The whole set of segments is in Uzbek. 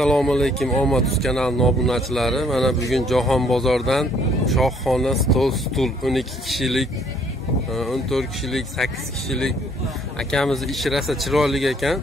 assalomu alaykum omad uz kanalining obunachilari mana bugun jahon bozordan shohxona stol stul 12 kishilik 14 kishilik 8 kishilik. Akamizni ishi rosa chiroyli ekan.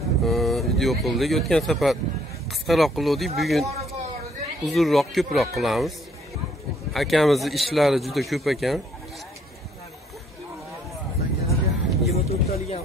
Video qildik o'tgan safar qisqaroq qiluvdik. Bugun uzunroq ko'proq qilamiz. Akamizni ishlari juda ko'p ekan. Qilingan.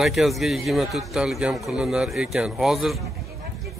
Zakazga yigirma to'rttalik ham qilinar ekan. Hozir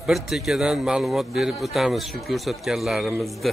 bir chekkadan ma'lumot berib o'tamiz shu ko'rsatganlarimizni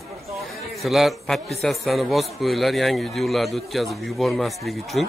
sizlar podpisatsiyani bosib qo'yinglar yangi videolarni o'tkazib yubormaslik uchun.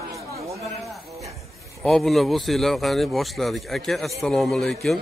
Obuna bo'lsanglar qani boshladik. Aka assalomu alaykum.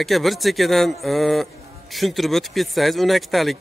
Aka bir chekkadan e, tushuntirib o'tib ketsangiz o'n ikkitalik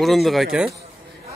o'rindiq ekan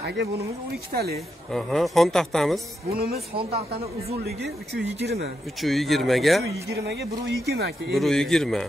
aka bunimiz o'n ikkitalik aha xon taxtamiz. Bunimiz xon taxtani uzunligi uch yuz yigirma. Uch yuz yigirmaga. Uch yuz yigirmaga bir yuz yigirma aka bir yuz yigirma.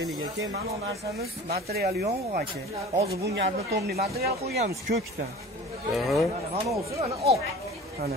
Eliga keyin mana bu narsamiz material yong'oq aka. Hozir bunga однотомный material qo'yganmiz ko'kdan aha. Mana bo'lsa mana oq. Mana.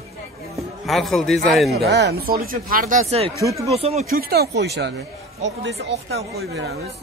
Har xil dizaynda. Ha misol uchun pardasi ko'k bo'lsa u ko'kdan qo'yishadi oq desa oqdan qo'yib beramiz.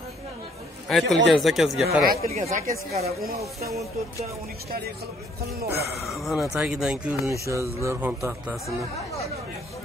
Aytilgan zakazga qarab. aytilgan zakazga qarab. O'n oltita o'n to'rtta o'n ikkitalik qilib qilinaveradi mana tagidan ko'rinishlar xon taxtasini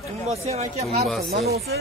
tumbasi ham aka har xil. Mana bo'lsa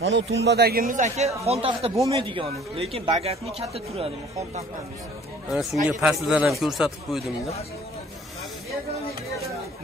mana bu tumbadagimiz aka xon taxta bo'lmaydigani lekin bagatni katta turadi bu xon taxtamiz. Mana shunga pastidan ham ko'rsatib qo'ydimda.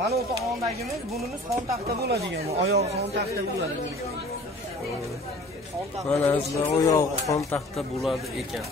Mana bu xondagimiz bunimiz xon taxta bo'ladigan oyog'i xon taxta bo'ladi mana sizlar oyog'i xon taxta bo'ladi ekan.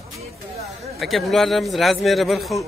Aka bularimiz razmeri bir xil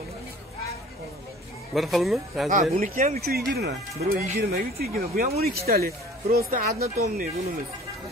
bir xilmi? Ha buniki ham uch yuz yigirma. Biri yigirmaga uch yuz yigirma. Bu ham o'n ikkitalik просто однотомный bunimiz.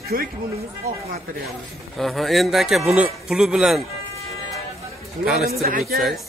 Ko'k bunimiz oq material aha endi aka buni puli bilan tanishtirib o'tsangiz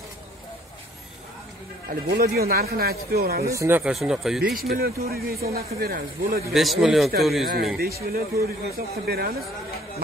hali bo'ladigan narxini aytib beraveramiz shunaqa shunaqa 5 yutibdi million 400 ming so'mdan qilib beramiz. Bo'ladigan 5 million 12 talik, 400 ming. 5 million 400 ming so'm qilib beramiz.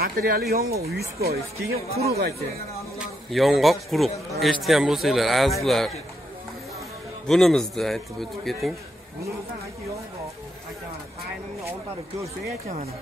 Materiali yong'oq 100%. keyin quruq aka. Yong'oq quruq. Eshitgan bo'lsanglar azizlar. Bunimizni aytib o'tib keting. Bunimizdan aka yong'oq aka mana taynimni oltarib ko'rsang aka mana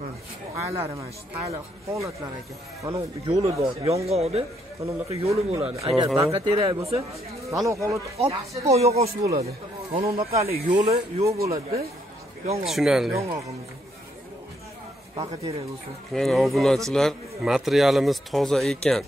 mana taylari mana shu taylar holatlar aka. Mana yo'li bor yong'oqni mana bunaqa yo'li bo'ladi. Agar Aha. baqaterak bo'lsa mana bu holatda oppoq yog'och bo'ladi. Mana bunaqa haligi yo'li yo'q bo'ladida yong'oq Tushunarli. yong'og'imiz baqaterak bo'lsa. Mana obunachilar materialimiz toza ekan.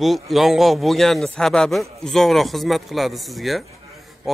Bu yong'oq bo'lgani sababi uzoqroq xizmat qiladi sizga.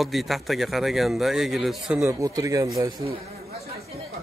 Oddiy taxtaga qaraganda egilib sinib o'tirganda shu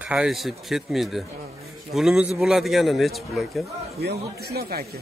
qayishib ketmaydi bunimizni bo'ladigani nechi pul aka? Bu ham xuddi shunaqa aka.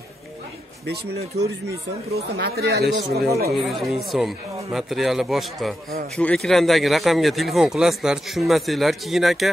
5 million 400 ming so'm просто materiali 5 boshqa million xolos. 400 ming so'm. Materiali boshqa. Shu ekrandagi raqamga telefon qilasizlar tushunmasanglar keyin aka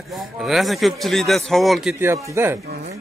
rosa ko'pchilikda savol ketyaptida.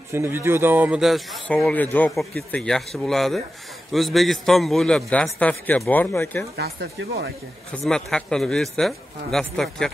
Shuni video davomida shu savolga javob olib ketsak yaxshi bo'ladi o'zbekiston bo'ylab dastavka bormi aka? Dastavka bor aka. Xizmat haqqini bersa dastavka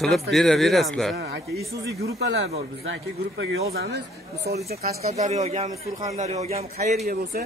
qilib beraverasizlar aka. Isuzu gruppalar bor bizda aka. Gruppaga yozamiz. Misol uchun qashqadaryogami surxondaryogami qayerga bo'lsa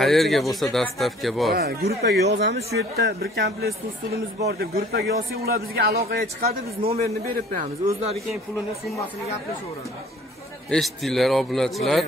qayerga bo'lsa dastavka bor. Gruppaga yozamiz. Shu yerda bir komplekt ustulimiz bor deb gruppaga yozsak ular bizga aloqaga chiqadi biz nomerni berib qo'yamiz. O'zlari keyin pulini summasini gaplashaveradi. Eshitdinglar obunachilar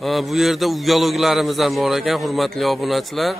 Bu yerda uyaloglarimiz ham bor ekan hurmatli obunachilar.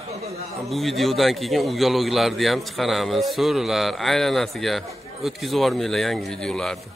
Bu videodan keyin uyaloglarni ham chiqaramiz. So'rilar aylanasiga o'tkazib yubormanglar yangi videolarni.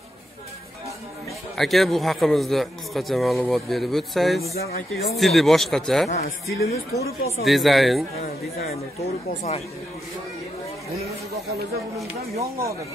Aka bu haqimizda qisqacha ma'lumot berib o'tsangiz stili boshqacha. Ha stilimiz to'g'ri poson Dizayn. ha dizayni to'g'ri poson bunimiz xudo xohlasa bunimiz ham yong'oqdir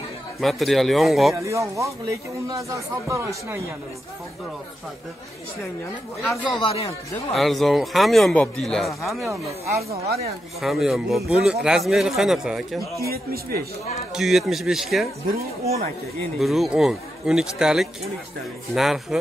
material yong'oq. Yong'oq lekin undan avval soddaroq ishlangani bu. Soddaroq sifatida ishlangani bu arzon variantida bu arzon hamyonbop Ha, deyiladi hamyonbop arzon varianti hamyonbop buni razmeri qanaqa aka? ikki yuz yetmish besh. 275 ga? Bir o'n aka endi 1 10 12talik o'n ikkitalik narxi?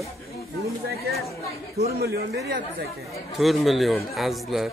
Bunimiz aka to'rt million beryapmiz aka. 4 million azizlar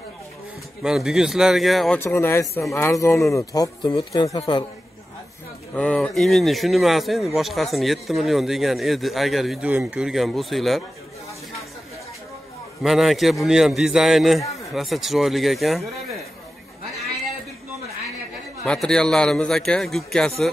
mana bugun sizlarga ochig'ini aytsam arzonini topdim o'tgan safar. Именно shuni emas endi boshqasini 7 million degan edi. Agar videomni ko'rgan bo'lsanglar. Mana aka buni ham dizayni rosa chiroyli ekan materiallarimiz aka gubkasi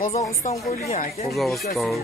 qozog'iston qo'yilgan aka. Qozog'iston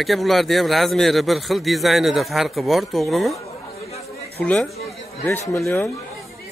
aka bularni ham razmeri bir xil dizaynida farqi bor to'g'rimi? Puli 5 million.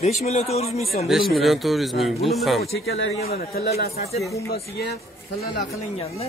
5 million 400 ming so'm 5 million 400 ming bu ham. chekkalariga mana tillalar sachib pumbasiga ham tillalar qilinganda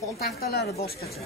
qo'l taxtalari boshqacha.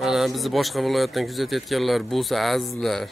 Mana bizni boshqa viloyatdan kuzatayotganlar bo'lsa azizlar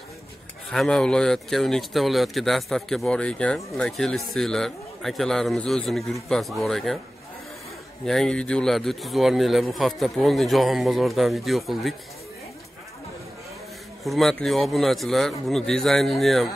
hamma viloyatga 12 ta viloyatga dastavka bor ekan. Mana kelishsanglar akalarimiz o'zini gruppasi bor ekan yangi videolarni o'tkazib yubormanglar bu hafta полный jahon bozoridan video qildik. Hurmatli obunachilar buni dizaynini ham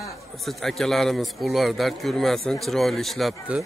siz akalarimiz qo'llari dard ko'rmasin chiroyli ishlabdi.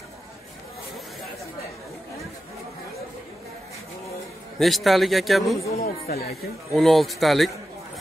Nechtalik aka bu? Bunimiz 16 talik aka. 16 talik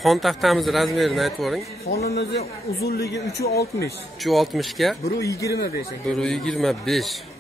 xon taxtamizni razmerini aytib yuboring xonimizni uzunligi 360 360 ga 125 aka. 125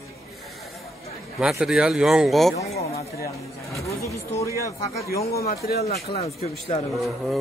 material yong'oq. Yong'oq materialimiz o'zi biz to'g'riga faqat yong'oq materiallar qilamiz ko'p ishlarimizni Aha.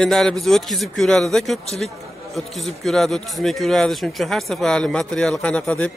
endi hali biz o'tkazib ko'radida ko'pchilik o'tkazib ko'radi o'tkazmay ko'radi. Shuning uchun har safar hali materiali qanaqa deb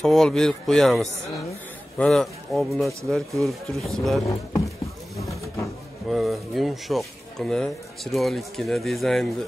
savol berib qo'yamiz. Mana obunachilar ko'rib turibsizlar. Mana yumshoqqina chiroylikkina dizaynni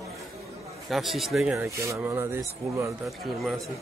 yaxshi ishlagan akalar. Mana deysiz qo'llar dard ko'rmasin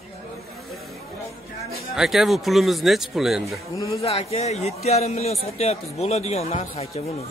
aka bu pulimiz nechi pul endi? Bunimizni aka 7,5 million sotyapmiz. Bo'ladigan narx aka buni.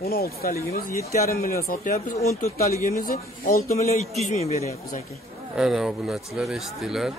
16 taligimiz 7,5 million sotyapmiz. 14 taligimizni 6 million 200 ming beryapmiz aka. Ana obunachilar eshitdinglar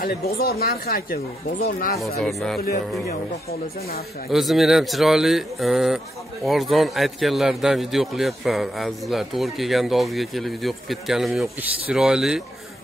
hali bozor narxi aka bu. Bozor narxi Bozor narxi, xudo xohlasa narxi aka. O'zim ham chiroyli e, arzon aytganlardan video qilyapman. Azizlar to'g'ri kelganda oldiga kelib video qilib ketganim yo'q. Ish chiroyli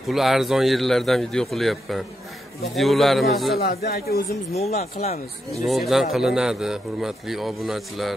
puli arzon yerlardan video qilyapman. Videolarimizni aka o'zimiz noldan qilamiz. Noldan qilinadi hurmatli obunachilar.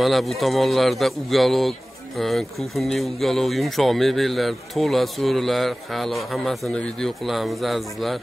Mana bu tomonlarda uголок e, kuxunniy uголок yumshoq mebellar to'la so'rilar hali hammasini video qilamiz azizlar.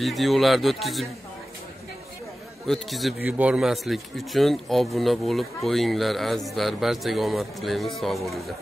Videolarni o'tkazib o'tkazib yubormaslik uchun obuna bo'lib qo'yinglar azizlar. Barchaga omad tilaymiz sog' bo'linglar